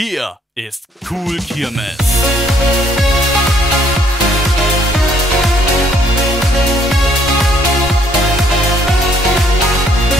Hier ist Cool Kirmes.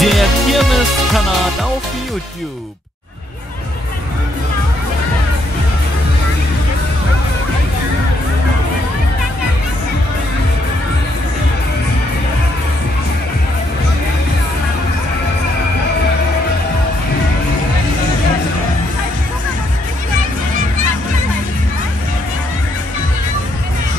Der Kirmes-Kanal auf YouTube.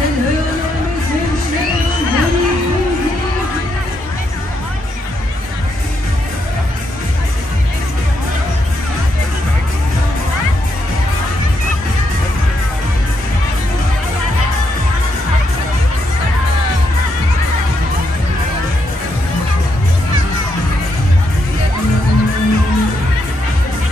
and who